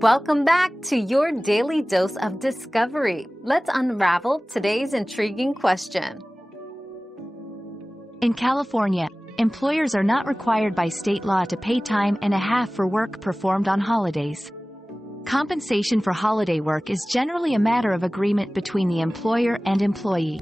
Welcome back to your daily dose of discovery. Let's unravel today's intriguing question. In California, employers are not required by state law to pay time and a half for work performed on holidays. Compensation for holiday work is generally a matter of agreement between the employer and employee.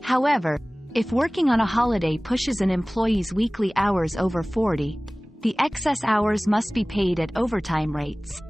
However, if working on a holiday pushes an employee's weekly hours over 40, the excess hours must be paid at overtime rates.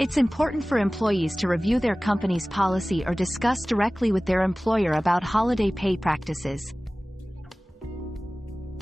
It's important for employees to review their company's policy or discuss directly with their employer about holiday pay practices.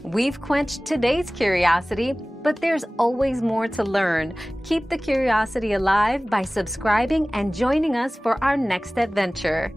We've quenched today's curiosity, but there's always more to learn. Keep the curiosity alive by subscribing and joining us for our next adventure.